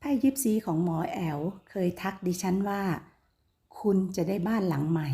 ไพ่ยิปซีของหมอแอลเคยทักดิฉันว่า คุณจะได้บ้านหลังใหม่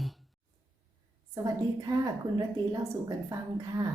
สวัสดีค่ะ คุณรตีเล่าสู่กันฟังค่ะ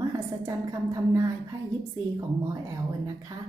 มหัศจรรย์คำทำนายไพ่ยิปซีของหมอแอลนะคะ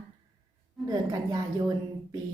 เดือนกันยายนปี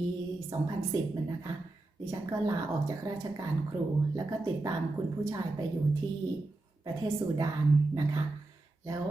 2010มันนะคะ ดิฉันก็ลาออกจากราชการครู แล้วก็ติดตามคุณผู้ชายไปอยู่ที่ประเทศซูดานนะคะ แล้ว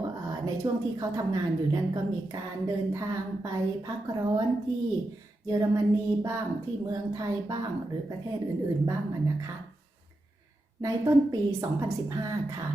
ในช่วงที่เขาทำงานอยู่นั่นก็มีการเดินทางไปพักร้อนที่ เยอรมนีบ้างที่เมืองไทยบ้าง หรือประเทศอื่นๆบ้างอะนะคะ ในต้นปี 2015 ค่ะ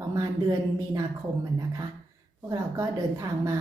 ประมาณเดือนมีนาคมมันนะคะ พวกเราก็เดินทางมา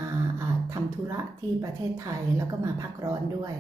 ทำธุระที่ประเทศไทยแล้วก็มาพักร้อนด้วย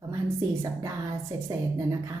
ประมาณ 4 สัปดาห์เศษๆน่ะนะคะ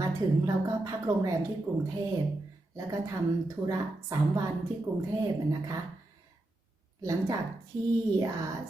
มาถึงเราก็พักโรงแรมที่กรุงเทพ แล้วก็ทำธุระ 3 วันที่กรุงเทพอะนะคะ หลังจากที่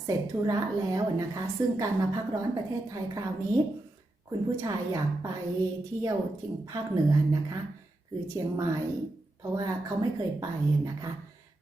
เสร็จธุระแล้วนะคะ ซึ่งการมาพักร้อนประเทศไทยคราวนี้ คุณผู้ชายอยากไปเที่ยวที่ภาคเหนือนะคะ คือเชียงใหม่ เพราะว่าเขาไม่เคยไปนะคะ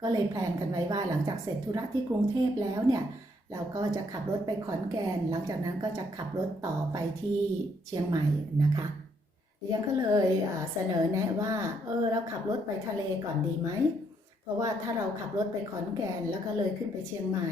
ก็เลยแพลนกันไว้ว่าหลังจากเสร็จธุระที่กรุงเทพแล้วเนี่ยเราก็จะขับรถไปขอนแก่นหลังจากนั้นก็จะขับรถต่อไปที่เชียงใหม่นะคะดิฉันก็เลยเสนอแนะว่า เออเราขับรถไปทะเลก่อนดีไหม เพราะว่าถ้าเราขับรถไปขอนแก่นแล้วก็เลยขึ้นไปเชียงใหม่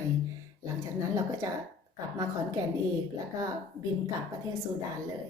หลังจากนั้นเราก็จะกลับมาขอนแก่นอีก แล้วก็บินกลับประเทศซูดานเลย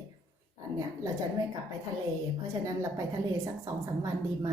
อันเนี้ยเราจะไม่กลับไปทะเล เพราะฉะนั้นเราไปทะเลสักสองสามวันดีไหม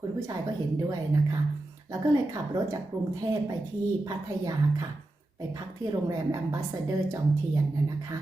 คุณผู้ชายก็เห็นด้วยนะคะเราก็เลยขับรถจากกรุงเทพไปที่พัทยาค่ะ ไปพักที่โรงแรม Ambassador จอมเทียนนะคะ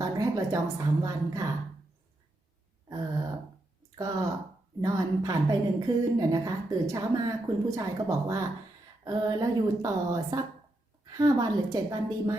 ตอนแรกเราจอง 3 วันค่ะก็ นอนผ่านไปหนึ่งคืนน่ะนะคะ ตื่นเช้ามาคุณผู้ชายก็บอกว่า เออเราอยู่ต่อสัก 5 วันหรือ 7 วันดีไหม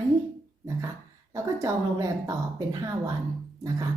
นะคะแล้วก็จองโรงแรมต่อเป็น 5 วันนะคะ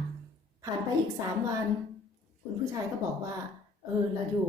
ผ่านไปอีก 3 วัน คุณผู้ชายก็บอกว่า เออเราอยู่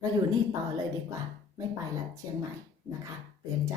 เราอยู่นี่ต่อเลยดีกว่า ไม่ไปละเชียงใหม่นะคะ เปลี่ยนใจ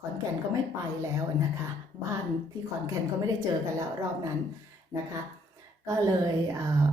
ขอนแก่นก็ไม่ไปแล้วนะคะ บ้านที่ขอนแก่นก็ไม่ได้เจอกันแล้วรอบนั้นนะคะ ก็เลยเออ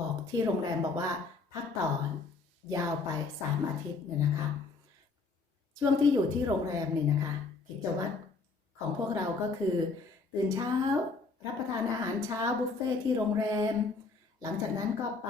บอกที่โรงแรมบอกว่าพักต่อยาวไป 3 อาทิตย์เนี่ยนะคะ ช่วงที่อยู่ที่โรงแรมเนี่ยนะคะ กิจวัตรของพวกเราก็คือ ตื่นเช้ารับประทานอาหารเช้าบุฟเฟ่ที่โรงแรม หลังจากนั้นก็ไป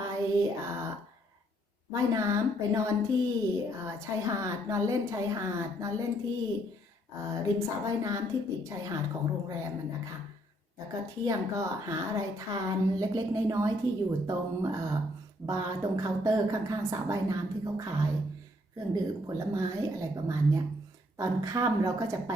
ว่ายน้ำไปนอนที่ชายหาด นอนเล่นชายหาด นอนเล่นที่ริมสระว่ายน้ำที่ติดชายหาดของโรงแรมมันนะคะ แล้วก็เที่ยงก็หาอะไรทานเล็กๆ น้อยๆที่อยู่ตรงบาร์ตรงเคาน์เตอร์ข้างๆสระว่ายน้ำที่เขาขาย เครื่องดื่มผลไม้อะไรประมาณเนี้ยตอนค่ำเราก็จะไป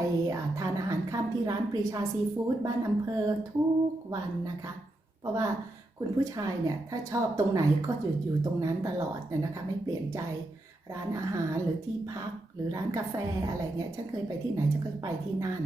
ทานอาหารค่ำที่ร้านปรีชาซีฟู้ดบ้านอำเภอทุกวันนะคะ เพราะว่าคุณผู้ชายเนี่ยถ้าชอบตรงไหนก็อยู่อยู่ตรงนั้นตลอดเนี่ยนะคะไม่เปลี่ยนใจร้านอาหารหรือที่พักหรือร้านกาแฟอะไรเงี้ยฉันเคยไปที่ไหนฉันก็ไปที่นั่น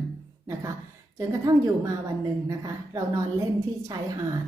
นะคะ จนกระทั่งอยู่มาวันหนึ่งนะคะ เรานอนเล่นที่ชายหาด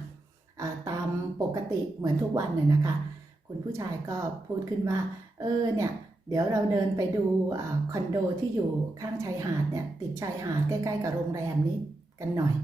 ตามปกติเหมือนทุกวันเนี่ยนะคะ คุณผู้ชายก็พูดขึ้นว่า เออเนี่ย เดี๋ยวเราเดินไปดูอคอนโดที่อยู่ข้างชายหาดเนี่ยติดชายหาดใกล้ๆกับโรงแรมนี้กันหน่อย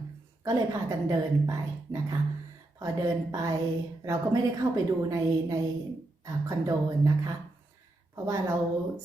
ก็เลยพากันเดินไปนะคะ พอเดินไปเราก็ไม่ได้เข้าไปดูในในอคอนโดนะคะ เพราะว่าเรา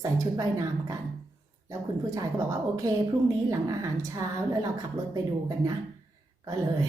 ใส่ชุดว่ายน้ำกัน แล้วคุณผู้ชายก็บอกว่าโอเค พรุ่งนี้หลังอาหารเช้าแล้วเราขับรถไปดูกันนะ ก็เลย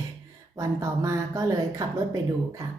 วันต่อมาก็เลยขับรถไปดูค่ะ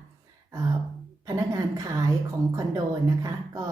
พนักงานขายของคอนโดนะคะ ก็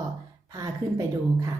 พาขึ้นไปดูค่ะ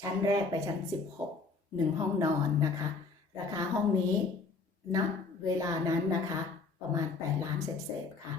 ชั้นแรกไปชั้น 16หนึ่งห้องนอนนะคะ ราคาห้องนี้ณเวลานั้นนะคะ ประมาณ 8 ล้านเศษๆค่ะ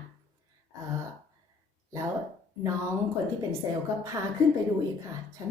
แล้ว น้องคนที่เป็นเซลล์ก็พาขึ้นไปดูอีกค่ะ ชั้น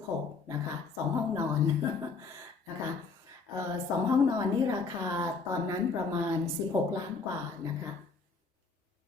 36 นะคะสองห้องนอนนะคะออสองห้องนอนนี่ราคาตอนนั้นประมาณ 16 ล้านกว่านะคะ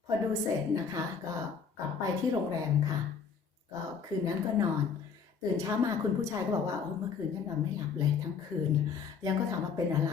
พอดูเสร็จนะคะก็กลับไปที่โรงแรมค่ะ ก็คืนนั้นก็นอน ตื่นเช้ามาคุณผู้ชายก็บอกว่าโอ้เมื่อคืนฉันนอนไม่หลับเลยทั้งคืน ยังก็ถามว่าเป็นอะไร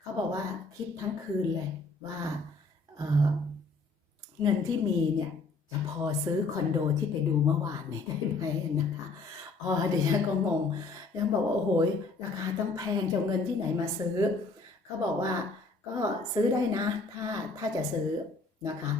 เขาบอกว่าคิดทั้งคืนเลยว่าเเงินที่มีเนี่ย จะพอซื้อคอนโดที่ไปดูเมื่อวานนี้ได้ไหมนะคะอ๋อเดี๋ยวฉันก็งงยังบอกว่าโอ้โหราคาต้องแพงจะเอาเงินที่ไหนมาซื้อ เขาบอกว่าก็ซื้อได้นะ ถ้าถ้าจะซื้อนะคะ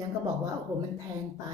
ยังก็บอกว่าโอ้โหมันแพงไป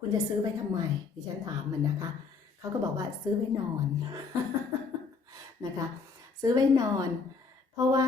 คุณจะซื้อไว้ทำไมดิฉันถามมันนะคะ เขาก็บอกว่าซื้อไว้นอนนะคะ ซื้อไว้นอน เพราะว่า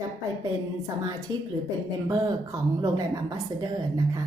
จะไปเป็นสมาชิกหรือเป็นเมมเบอร์ของโรงแรม Ambassador นะคะ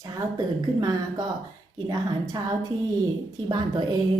เช้าตื่นขึ้นมาก็กินอาหารเช้าที่ที่บ้านตัวเอง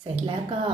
เสร็จแล้วก็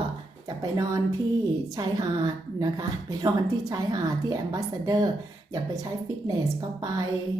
จะไปนอนที่ชายหาดนะคะ ไปนอนที่ชายหาดที่ Ambassador อยากไปใช้ฟิตเนสก็ไป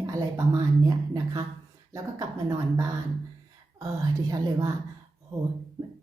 อะไรประมาณเนี้ยนะคะ แล้วก็กลับมานอนบ้าน เออดิฉันเลยว่าโอ้โห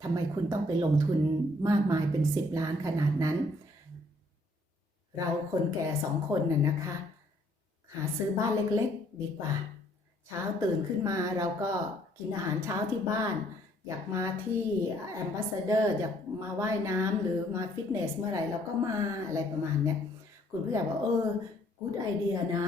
ทำไมคุณต้องไปลงทุนมากมายเป็น 10 ล้านขนาดนั้น เราคนแก่สองคนน่ะนะคะ หาซื้อบ้านเล็กๆ ดีกว่า เช้าตื่นขึ้นมาเราก็กินอาหารเช้าที่บ้าน อยากมาที่แอมบ s สเดอร์อยากมาว่ายน้ำหรือมาฟิตเนสเมื่อไหร่เราก็มาอะไรประมาณเนี้ยคุณผู้ใหญ่บอกเออ good idea นะ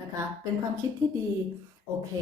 นะคะเป็นความคิดที่ดี โอเค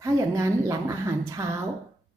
ถ้าอย่างนั้นหลังอาหารเช้า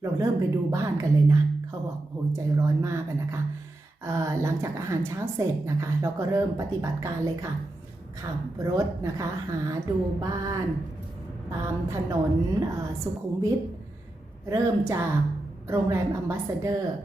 เราเริ่มไปดูบ้านกันเลยนะเขาบอกโอ้โหใจร้อนมากนะคะหลังจากอาหารเช้าเสร็จนะคะ เราก็เริ่มปฏิบัติการเลยค่ะขับรถนะคะ หาดูบ้าน ตามถนนสุขุมวิทเริ่มจากโรงแรมอัมบ s สเดอร์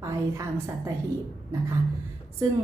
ไปทางสัตหีบนะคะ ซึ่ง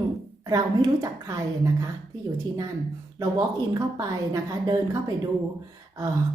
เราไม่รู้จักใครนะคะที่อยู่ที่นั่น เรา walk in เข้าไปนะคะ เดินเข้าไปดู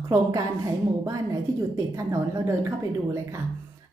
โครงการไหนหมู่บ้านไหนที่อยู่ติดถนนเราเดินเข้าไปดูเลยค่ะ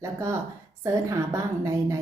แล้วก็เซิร์ชหาบ้างในใน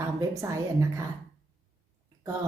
ตามเว็บไซต์นะคะ ก็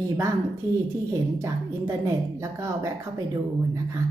มีบ้างที่ที่เห็นจากอินเทอร์เน็ต แล้วก็แวะเข้าไปดูนะคะ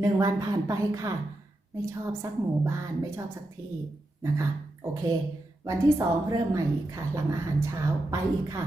หนึ่งวันผ่านไปค่ะ ไม่ชอบสักหมู่บ้านไม่ชอบสักที่นะคะ โอเค วันที่สองเริ่มใหม่อีกค่ะ หลังอาหารเช้าไปอีกค่ะ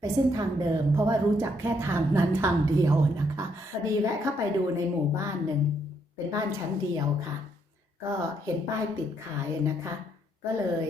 ไปเส้นทางเดิม เพราะว่ารู้จักแค่ทางนั้นทางเดียวนะคะพอดีแวะเข้าไปดูในหมู่บ้านหนึ่งเป็นบ้านชั้นเดียวค่ะ ก็เห็นป้ายติดขายนะคะ ก็เลย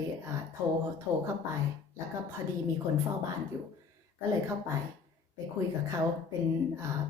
โทรโทรเข้าไป แล้วก็พอดีมีคนเฝ้าบ้านอยู่ ก็เลยเข้าไป ไปคุยกับเขาเป็น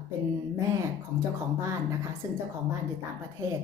เป็นแม่ของเจ้าของบ้านนะคะ ซึ่งเจ้าของบ้านอยู่ต่างประเทศ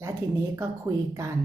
และทีนี้ก็คุยกัน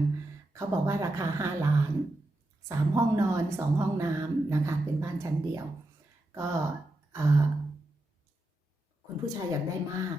เขาบอกว่าราคา5ล้าน3ห้องนอน2ห้องน้ำนะคะ เป็นบ้านชั้นเดียว ก็คุณผู้ชายอยากได้มาก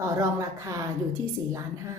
ต่อรองราคาอยู่ที่4ล้านห้า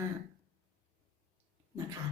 นะคะ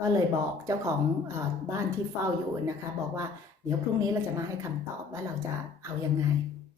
ก็เลยบอกเจ้าของอบ้านที่เฝ้าอยู่นะคะ บอกว่าเดี๋ยวพรุ่งนี้เราจะมาให้คำตอบว่าเราจะเอายังไง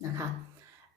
นะคะ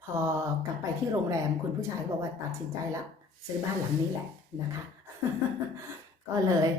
พอกลับไปที่โรงแรมคุณผู้ชายบอกว่าตัดสินใจแล้วซื้อบ้านหลังนี้แหละนะคะ ก็เลย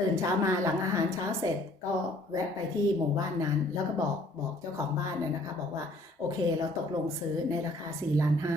ตื่นเช้ามาหลังอาหารเช้าเสร็จก็แวะไปที่หมู่บ้านนั้น แล้วก็บอกบอกเจ้าของบ้านเนี่ยนะคะ บอกว่าโอเคเราตกลงซื้อในราคา4ล้านห้า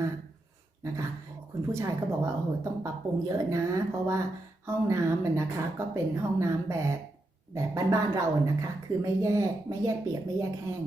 นะคะคุณผู้ชายก็บอกว่าโอ้โหต้องปรับปรุงเยอะนะ เพราะว่าห้องน้ำมันนะคะก็เป็นห้องน้ำแบบแบบบ้านๆเราอะนะคะ คือไม่แยกไม่แยกเปียกไม่แยกแห้ง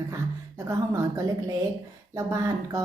นะคะ แล้วก็ห้องนอนก็เล็กๆ แล้วบ้านก็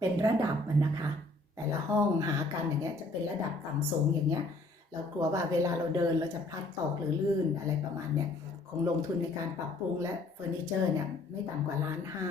เป็นระดับมันนะคะ แต่ละห้องหากันอย่างเงี้ยจะเป็นระดับต่ำสูงอย่างเงี้ย เรากลัวว่าเวลาเราเดินเราจะพลัดตกหรือลื่นอะไรประมาณเนี้ยคงลงทุนในการปรับปรุงและเฟอร์นิเจอร์เนี่ยไม่ต่ำกว่าล้านห้า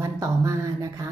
วันต่อมานะคะ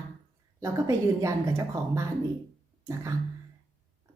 เราก็ไปยืนยันกับเจ้าของบ้านอีกนะคะ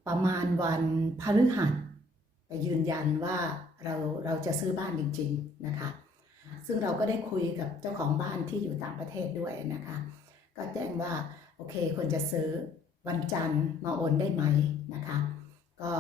ประมาณวันพฤหัสไปยืนยันว่าเราเราจะซื้อบ้านจริง ๆ นะคะ ซึ่งเราก็ได้คุยกับเจ้าของบ้านที่อยู่ต่างประเทศด้วยนะคะ ก็แจ้งว่าโอเคคนจะซื้อวันจันทร์มาโอนได้ไหมนะคะ ก็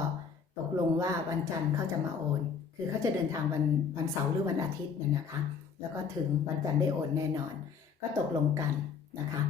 ตกลงว่าวันจันทร์เขาจะมาโอน คือเขาจะเดินทางวันวันเสาร์หรือวันอาทิตย์เนี่ยนะคะ แล้วก็ถึงวันจันทร์ได้โอนแน่นอน ก็ตกลงกันนะคะ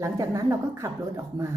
หลังจากนั้นเราก็ขับรถออกมา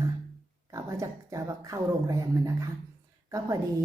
กะว่าจะจะเข้าโรงแรมมันนะคะ ก็พอดี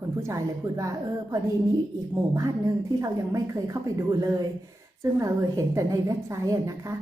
คุณผู้ชายเลยพูดว่า เออ พอดีมีอีกหมู่บ้านหนึ่งที่เรายังไม่เคยเข้าไปดูเลย ซึ่งเราเห็นแต่ในเว็บไซต์นะคะ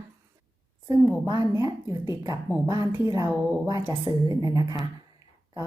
ซึ่งหมู่บ้านเนี้ยอยู่ติดกับหมู่บ้านที่เราว่าจะซื้อน่ะนะคะ ก็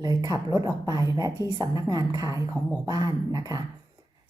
เลยขับรถออกไปแวะที่สำนักงานขายของหมู่บ้านนะคะ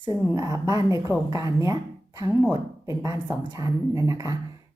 ซึ่งบ้านในโครงการเนี้ยทั้งหมดเป็นบ้านสองชั้นน่ะนะคะ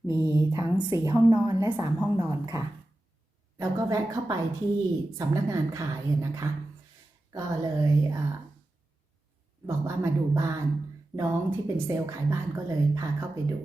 มีทั้ง 4 ห้องนอนและ 3 ห้องนอนค่ะ เราก็แวะเข้าไปที่สำนักงานขายนะคะ ก็เลยอบอกว่ามาดูบ้าน น้องที่เป็นเซลล์ขายบ้านก็เลยพาเข้าไปดู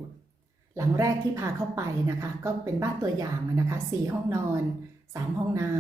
หลังแรกที่พาเข้าไปนะคะ ก็เป็นบ้านตัวอย่างนะคะสี่ห้องนอนสามห้องน้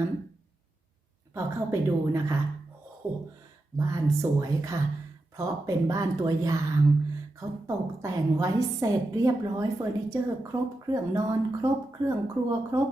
ำพอเข้าไปดูนะคะโอ้โหบ้านสวยค่ะ เพราะเป็นบ้านตัวอย่างเขาตกแต่งไว้เสร็จเรียบร้อยเฟอร์นิเจอร์ ครบเครื่องนอน ครบเครื่องครัวครบ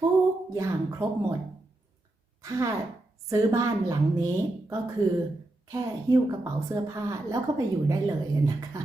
ทุกอย่างครบหมด ถ้าซื้อบ้านหลังนี้ก็คือแค่หิ้วกระเป๋าเสื้อผ้าแล้วก็ไปอยู่ได้เลยนะคะ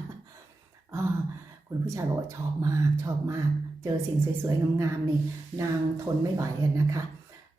คุณผู้ชายบอกชอบมากชอบมาก เจอสิ่งสวยๆงามๆนี่นางทนไม่ไหวนะคะ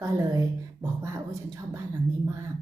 ก็เลยบอกว่าโอ้ฉันชอบบ้านหลังนี้มาก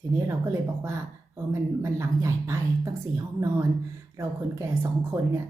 ทีนี้เราก็เลยบอกว่าเออมันมันหลังใหญ่ไปตั้งสี่ห้องนอน เราคนแก่สองคนเนี่ย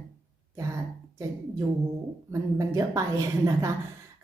จะจะอยู่มันมันเยอะไปนะคะ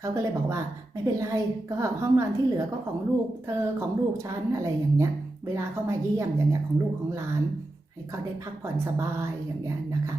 เขาก็เลยบอกว่าไม่เป็นไรก็ห้องนอนที่เหลือก็ของลูกเธอของลูกฉันอะไรอย่างเงี้ย เวลาเขามาเยี่ยมอย่างเงี้ยของลูกของหลาน ให้เขาได้พักผ่อนสบายอย่างเงี้ยนะคะ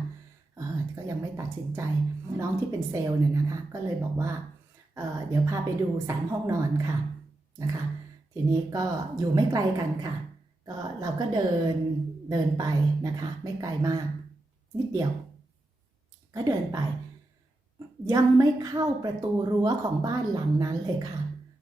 เออก็ยังไม่ตัดสินใจน้องที่เป็นเซลล์เนี่ยนะคะ ก็เลยบอกว่าเออเดี๋ยวพาไปดูสามห้องนอนค่ะนะคะ ทีนี้ก็อยู่ไม่ไกลกันค่ะ ก็เราก็เดินเดินไปนะคะ ไม่ไกลมาก นิดเดียว ก็เดินไป ยังไม่เข้าประตูรั้วของบ้านหลังนั้นเลยค่ะ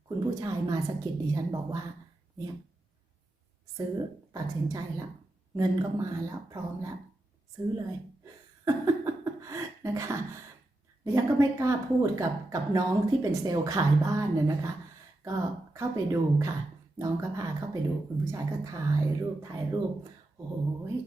คุณผู้ชายมาสะกิดดิฉันบอกว่า เนี่ย ซื้อตัดสินใจแล้ว เงินก็มาแล้ว พร้อมแล้ว ซื้อเลยนะคะดิฉันก็ไม่กล้าพูดกับกับน้องที่เป็นเซลล์ขายบ้านน่ะนะคะ ก็เข้าไปดูค่ะ น้องก็พาเข้าไปดูคุณผู้ชายก็ถ่ายรูปถ่ายรูป โอ้โห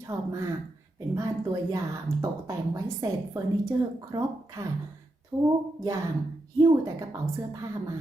ชอบมาก เป็นบ้านตัวอย่างตกแต่งไว้เสร็จเฟอร์นิเจอร์ครบค่ะ ทุกอย่างหิ้วแต่กระเป๋าเสื้อผ้ามา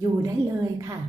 อยู่ได้เลยค่ะ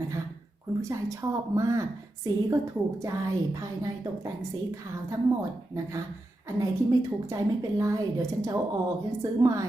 นะคะ คุณผู้ชายชอบมาก สีก็ถูกใจภายในตกแต่งสีขาวทั้งหมดนะคะ อันไหนที่ไม่ถูกใจไม่เป็นไร เดี๋ยวฉันจะเอาออกฉันซื้อใหม่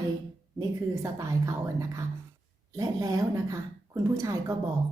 นี่คือสไตล์เขาอะนะคะ และแล้วนะคะ คุณผู้ชายก็บอก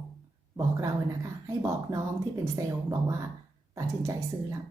บอกเรานะคะ ให้บอกน้องที่เป็นเซลล์บอกว่าตัดสินใจซื้อแล้ว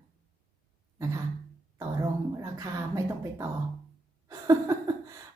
นะคะ ต่อรองราคาไม่ต้องไปต่อ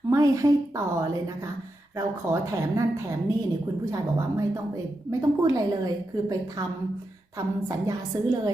ไม่ให้ต่อเลยนะคะ เราขอแถมนั่นแถมนี่เนี่ยคุณผู้ชายบอกว่าไม่ต้องไปไม่ต้องพูดอะไรเลย คือไปทำทำสัญญาซื้อเลย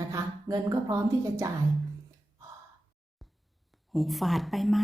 นะคะ เงินก็พร้อมที่จะจ่าย หูฝาดไปไหม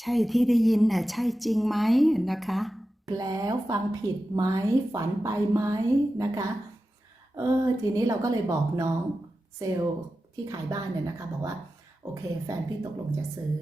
ใช่ที่ได้ยินน่ะใช่จริงไหมนะคะ แล้วฟังผิดไหมฝันไปไหมนะคะเออทีนี้เราก็เลยบอกน้องเซลล์ที่ขายบ้านเนี่ยนะคะ บอกว่า โอเค แฟนพี่ตกลงจะซื้อ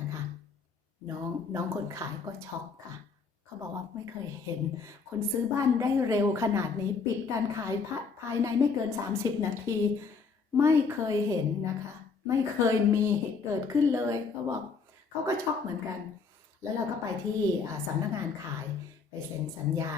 นะคะ น้องน้องคนขายก็ช็อกค่ะ เขาบอกว่าไม่เคยเห็น คนซื้อบ้านได้เร็วขนาดนี้ปิดการขายภายในไม่เกิน 30 นาที ไม่เคยเห็นนะคะ ไม่เคยมีเกิดขึ้นเลยเขาบอกเขาก็ช็อกเหมือนกัน แล้วเราก็ไปที่สำนักงานขายไปเซ็นสัญญา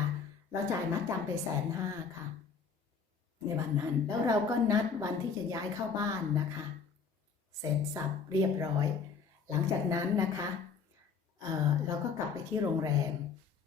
เราจ่ายมัดจำไปแสนห้าค่ะ ในวันนั้นแล้วเราก็นัดวันที่จะย้ายเข้าบ้านนะคะ เสร็จสับเรียบร้อย หลังจากนั้นนะคะเเราก็กลับไปที่โรงแรม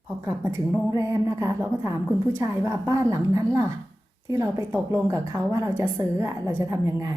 พอกลับมาถึงโรงแรมนะคะ เราก็ถามคุณผู้ชายว่าบ้านหลังนั้นล่ะ ที่เราไปตกลงกับเขาว่าเราจะซื้อเราจะทำยังไง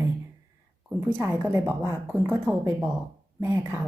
คุณผู้ชายก็เลยบอกว่าคุณก็โทรไปบอกแม่เขา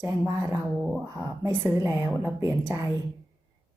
แจ้งว่าเราไม่ซื้อแล้วเราเปลี่ยนใจ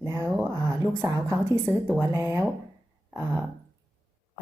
แล้วลูกสาวเขาที่ซื้อตั๋วแล้ว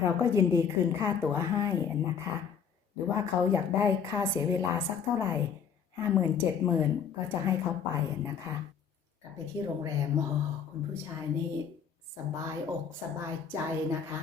เราก็ยินดีคืนค่าตั๋วให้นะคะ หรือว่าเขาอยากได้ค่าเสียเวลาสักเท่าไหร่ ห้าหมื่นเจ็ดหมื่นก็จะให้เขาไปนะคะ กลับไปที่โรงแรมอ๋อคุณผู้ชายนี่สบายอกสบายใจนะคะ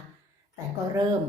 แต่ก็เริ่ม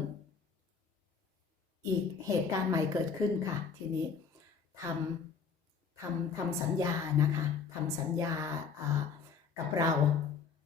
อีกเหตุการณ์ใหม่เกิดขึ้นค่ะ ทีนี้ทำทำทำสัญญานะคะทำสัญญากับเรา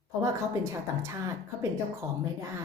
เพราะว่าเขาเป็นชาวต่างชาติเขาเป็นเจ้าของไม่ได้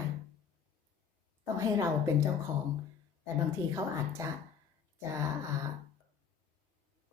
ต้องให้เราเป็นเจ้าของ แต่บางทีเขาอาจจะจะอ่า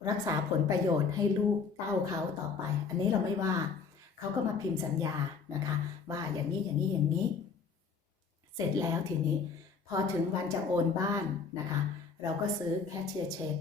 รักษาผลประโยชน์ให้ลูกเต้าเขาต่อไป อันนี้เราไม่ว่าเขาก็มาพิมพ์สัญญานะคะ ว่าอย่างนี้อย่างนี้อย่างนี้ เสร็จแล้วทีนี้ พอถึงวันจะโอนบ้านนะคะ เราก็ซื้อแคชเชียร์เช็ค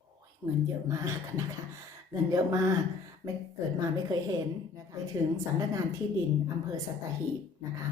โอ้ยเงินเยอะมากนะคะเงินเยอะมากไม่เกิดมาไม่เคยเห็นนะคะไปถึงสำนักงานที่ดินอำเภอสัตหีบนะคะ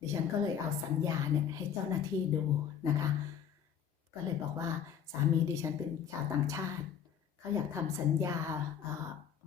ดิฉันก็เลยเอาสัญญาเนี่ยให้เจ้าหน้าที่ดูนะคะ ก็เลยบอกว่าสามีดิฉันเป็นชาวต่างชาติเขาอยากทำสัญญา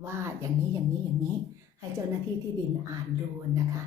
ว่าอย่างนี้อย่างนี้อย่างนี้ ให้เจ้าหน้าที่ที่ดินอ่านดูนะคะ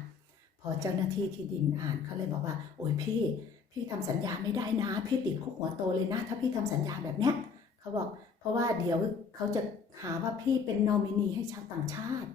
พอเจ้าหน้าที่ที่ดินอ่านเขาเลยบอกว่า โอ้ยพี่ พี่ทำสัญญาไม่ได้นะ พี่ติดคุกหัวโตเลยนะ ถ้าพี่ทำสัญญาแบบเนี้ยเขาบอก เพราะว่าเดี๋ยวเขาจะหาว่าพี่เป็นนอมินีให้ชาวต่างชาติ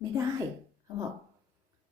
ไม่ได้เขาบอก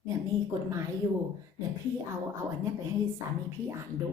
เนี่ยมีกฎหมายอยู่เนี่ยพี่เอาเอาอันนี้ไปให้สามีพี่อ่านดู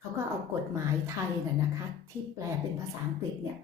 เขาก็เอากฎหมายไทยน่ะนะคะ ที่แปลเป็นภาษาอังกฤษเนี่ย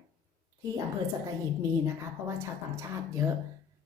ที่อำเภอสัตหีบมีนะคะ เพราะว่าชาวต่างชาติเยอะ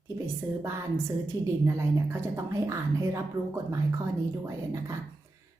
ที่ไปซื้อบ้านซื้อที่ดินอะไรเนี่ยเขาจะต้องให้อ่านให้รับรู้กฎหมายข้อนี้ด้วยนะคะ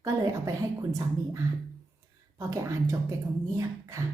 ก็เลยเอาไปให้คุณสามีอ่านพอแกอ่านจบแกก็เงียบค่ะ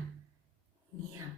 เงียบ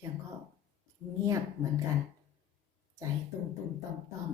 ฉันก็เงียบเหมือนกัน ใจตุ้มตุ้มต้อมต้อม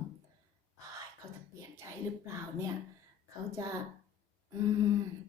เขาจะเปลี่ยนใจหรือเปล่าเนี่ยเขาจะ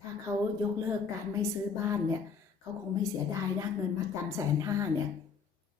ถ้าเขายกเลิกการไม่ซื้อบ้านเนี่ยเขาคงไม่เสียดายนะเงินมาจำแสนห้าเนี่ย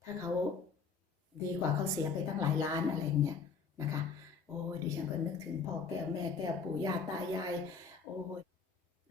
ถ้าเขาดีกว่าเขาเสียไปตั้งหลายล้านอะไรเงี้ยนะคะ โอ้ยดิฉันก็นึกถึงพ่อแก้วแม่แก้วปู่ย่าตายาย โอ้ย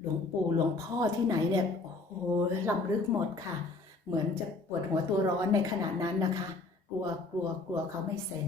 หลวงปู่หลวงพ่อที่ไหนเนี่ยโอ้โหลำลึกหมดค่ะ เหมือนจะปวดหัวตัวร้อนในขณะนั้นนะคะ กลัวกลัวกลัวเขาไม่เซ็น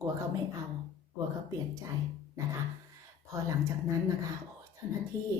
กลัวเขาไม่เอา กลัวเขาเปลี่ยนใจนะคะ พอหลังจากนั้นนะคะโจ้าหน้าที่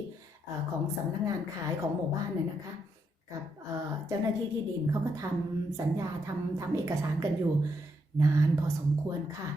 ของสำนักงานขายของหมู่บ้านเนี่ยนะคะ กับเจ้าหน้าที่ที่ดินเขาก็ทำสัญญาทำทำเอกสารกันอยู่ นานพอสมควรค่ะ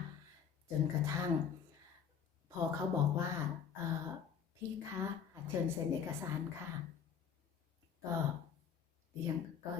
จนกระทั่ง พอเขาบอกว่าพี่คะเชิญเซ็นเอกสารค่ะ ก็ดิฉันก็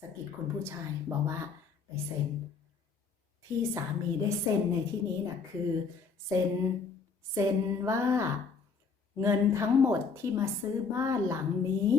สะกิดคุณผู้ชายบอกว่าไปเซ็น ที่สามีได้เซ็นในที่นี้นะคือเซ็นเซ็นว่า เงินทั้งหมดที่มาซื้อบ้านหลังนี้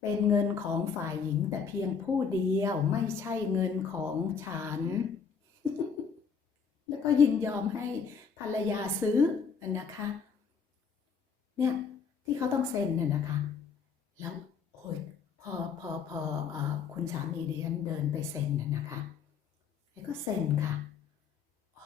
เป็นเงินของฝ่ายหญิงแต่เพียงผู้เดียวไม่ใช่เงินของฉัน แล้วก็ยินยอมให้ภรรยาซื้อนะคะ เนี่ยที่เขาต้องเซ็นน่ะนะคะ แล้วโอ้ยพอพอพออคุณสามีดิฉันเดินไปเซ็นน่ะนะคะแล้วก็เซ็นค่ะอ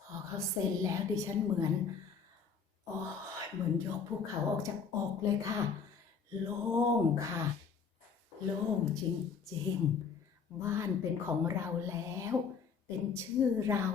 พอเขาเซ็นแล้วดิฉันเหมือน โอ้ยเหมือนยกภูเขาออกจากอกเลยค่ะ โล่งค่ะ โล่งจริงๆ บ้านเป็นของเราแล้ว เป็นชื่อเรา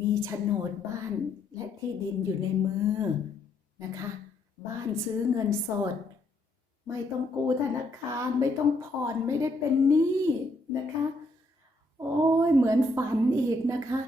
มีโฉนดบ้านและที่ดินอยู่ในมือนะคะ บ้านซื้อเงินสด ไม่ต้องกู้ธนาคาร ไม่ต้องผ่อน ไม่ได้เป็นหนี้นะคะ โอ้ยเหมือนฝันอีกนะคะ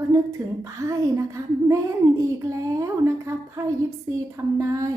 ก็นึกถึงไพ่นะคะแม่นอีกแล้วนะคะไพ่ยิปซีทำนาย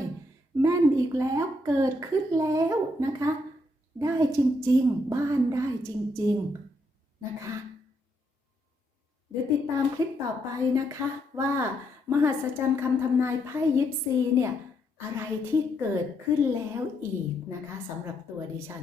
แม่นอีกแล้วเกิดขึ้นแล้วนะคะ ได้จริงๆ บ้านได้จริง ๆนะคะเดี๋ยวติดตามคลิปต่อไปนะคะ ว่ามหัศจรรย์คำทำนายไพ่ยิปซีเนี่ยอะไรที่เกิดขึ้นแล้วอีกนะคะสำหรับตัวดิฉัน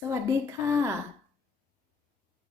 สวัสดีค่ะ